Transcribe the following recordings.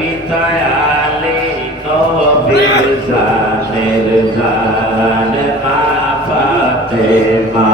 পিতায় আলে নবীর জানের জান মা ফাতে মা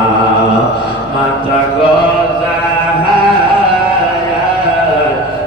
মাতা গজাহার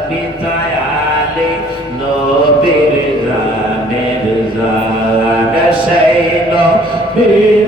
পিতায় আলে নবীর জানের জান, সেই নবীর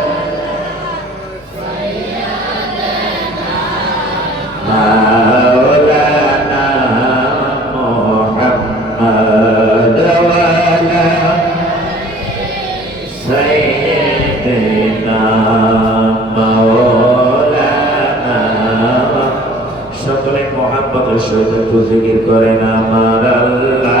মহাব্বতের সহিত জিকির করেন আমার আল্লাহ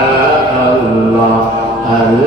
আল্লাহ।